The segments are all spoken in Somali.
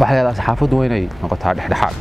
waxaa la saxaafaddu waa inay noqotaa dhexdhexaad.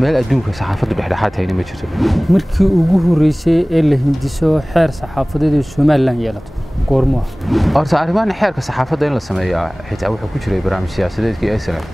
Meel adduunka saxaafaddu dhexdhexaad hayna ma jirto. Markii ugu horreysay ee la hindiso xeer saxaafadeed ee somalilan yeelato goormo ah. Horta arrimahan xeerka saxaafadda in la sameeyaa xitaa wuxuu ku jiray barnaamij siyaasadeedkii snf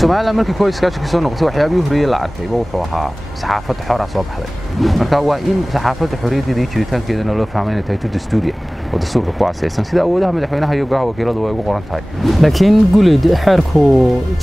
somalilan markii koo iskaashi ka soo noqotay waxyaabihii horreeyey la arkayba wuxuu ahaa saxaafadda xoraa soo baxday. Marka waa in saxaafadda xorriyaddeeda iyo jiritaankeedana loo fahmay inay tahay tu dastuuriya oo dastuurka ku asaysan sida awoodaha madaxweynaha iyo golaha wakiiladu way ugu qoran tahay. Laakiin guleed xeerku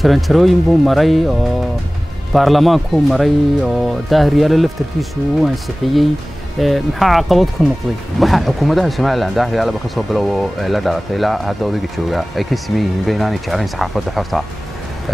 jaranjarooyin buu maray oo baarlamaankuu maray oo daahiryaalo laftarkiisu uu ansixiyey maxaa caqabad ku noqday? Waxaa xukuumadaha somalilan daahiriyaalaba ka soo bilowo la dhalatay ilaa hadda odayga jooga ay ka siman yihiin ba inaanay jeclayn saxaafadda xorta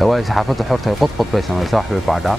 waayo saxaafadda xorta qodqod bay samaysaa wax bay baadhaa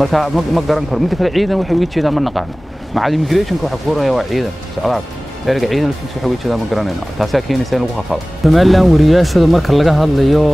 marka ma garan karo midda kale ciidan waxay uga jeedaan ma naqaano. Macal immigrationka waxa ku qoranaya waa ciidan. Socdaalka erga ciidan laftiisa waxay uga jeedaan ma garanayno taasaa keenaysa in lagu khafalo somalilan wariyaashooda marka laga hadlayo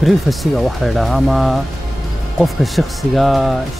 brifasiga waxa la yidhaahaa ama qofka shakhsiga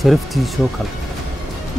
sharaftiisoo kale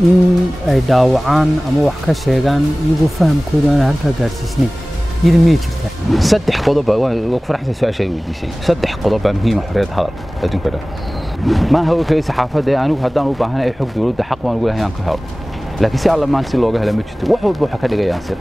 in ay dhaawacaan ama wax ka sheegaan iyagoo fahamkooda aan halkaa gaarsiisnayn miyay jirtaa saddex qodob baa waan ku faraxsan su'aasha ay weydiisay. Saddex qodob baa muhiima xorriyadda hadal. Adduunka dhan. Ma aha oo kaliya saxaafadda ee anigu haddaan u baahanahay xog dowladda xaq baan ugu lehay aan ka helo. Laakiin si alla maan si looga hela ma jirto. Wax walba waxaa ka dhigayaan sir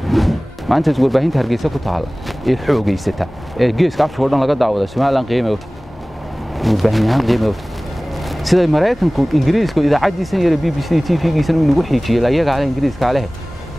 maanta warbaahinta hargeysa ku taala ee xoogaysata ee geeska afrika o dhan laga daawada somalilan qiimay u tahay warbaahin ahaan qiimay u tahay sida maraykanku ingiriiska idaacaddiisan yara b b c t v-giisan uu nagu xiijiyey ayagaa leh ingiriiska leh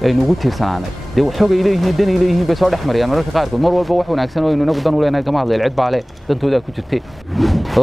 aynu ugu tiirsanaanay dee xogay leeyihiin danay leeyihiin bay soo dhex marayaan mararka qaarkood mar walba wax wanaagsan oo aynu inagu dan u leenahay kama hadlayl cid baa leh dantoodaa ku jirtee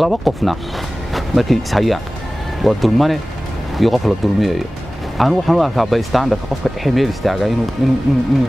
laba qofna markay ishayaan waa dulmane iyo qof la dulmiyayo anigu waxaan u arkaa bystandarka qofka dhexe meel istaagaa inuu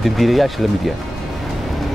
dembiilayaasha la mid yahay.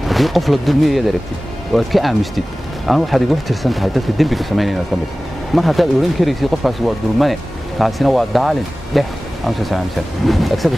Haddii qof la dulmiyayaad aragtid oo aad ka aamistid anigu waxaad igu tirsan tahay dadka dembiga samaynayna ka mid. Mar haddaad odhan karaysid qofkaasi waa dulmane kaasina waa daalin dhex أنا أقول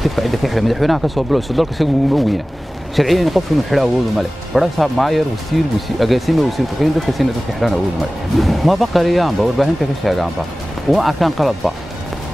لك من حلاوة وضو مالك برأس ماير وسير وسير أقاسيمة وسير كوكين دوك كسينة دوك حلانة وضو مالك ما بقى ريان با وربا هنتا كشي أقام با وما أكان قلط با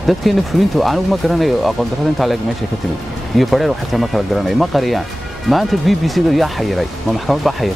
داد كي نفرينتو آنو ما قرانا يو أقوان دخل انتا لاغ ماشي كتنو يو برير وحتى ما كلا قرانا ما قريان. ما أنت بي بي سيدو يا حيري. ما محكمة با حيري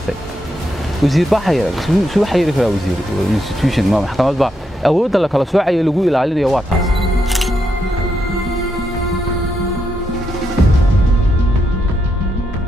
وزير با حيري. سو حيري فلا وزير institution. ما محكمة با أولد الله